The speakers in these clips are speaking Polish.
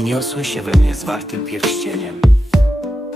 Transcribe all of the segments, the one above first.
Wniosły się we mnie zwartym pierścieniem.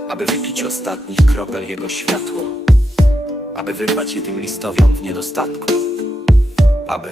Aby wypić ostatnich kropel jego światło. Aby wyrwać je tym listowiom w niedostatku. Aby.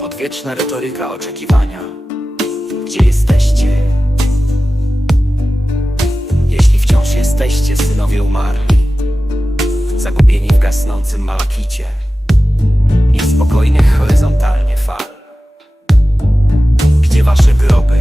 Odwieczna retoryka oczekiwania. Gdzie jesteście? Jeśli wciąż jesteście synowie umarli. Zagubieni w gasnącym malakicie. Niespokojnych horyzontalnie fal Gdzie wasze groby?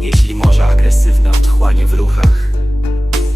Jeśli morza agresywne otchłanie w ruchach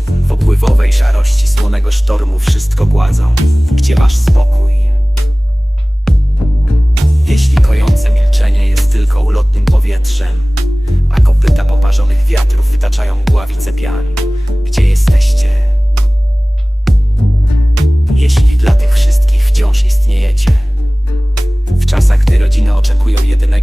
W opływowej szarości słonego sztormu wszystko gładzą Gdzie wasz spokój?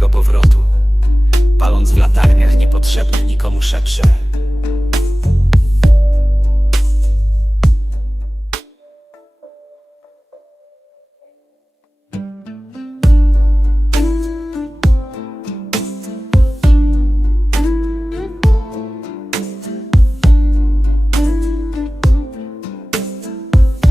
Jedynego powrotu. Paląc w latarniach niepotrzebny nikomu szepcze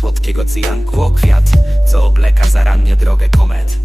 Słodkiego cyjanku o kwiat Co obleka zarannie drogę komet.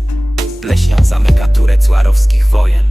Pleśnią zamyka turę cuarowskich wojen.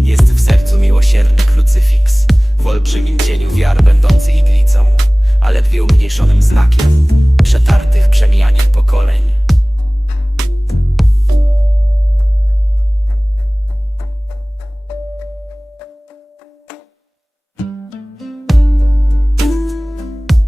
Jest w sercu miłosierny krucyfiks. W olbrzymim cieniu wiar będący iglicą A ledwie umniejszonym znakiem Przetartych przemijaniem pokoleń.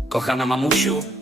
Kochana mamusiu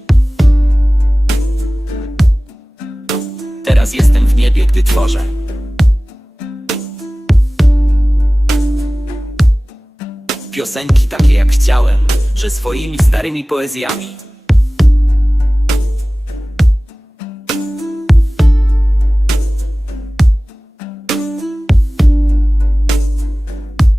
Teraz jestem w niebie, gdy tworzę Piosenki takie jak chciałem Że swoimi starymi poezjami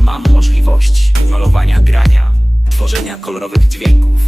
Mam możliwość malowania, grania, tworzenia kolorowych dźwięków.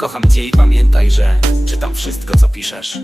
Kocham cię i pamiętaj, że czytam wszystko, co piszesz.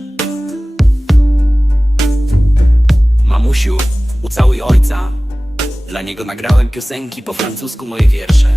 Mamusiu, ucałuj ojca. Dla niego nagrałem piosenki po francusku moje wiersze.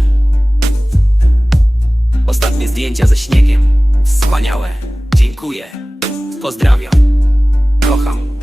Ostatnie zdjęcia ze śniegiem. Wspaniałe. Dziękuję. Pozdrawiam. Kocham.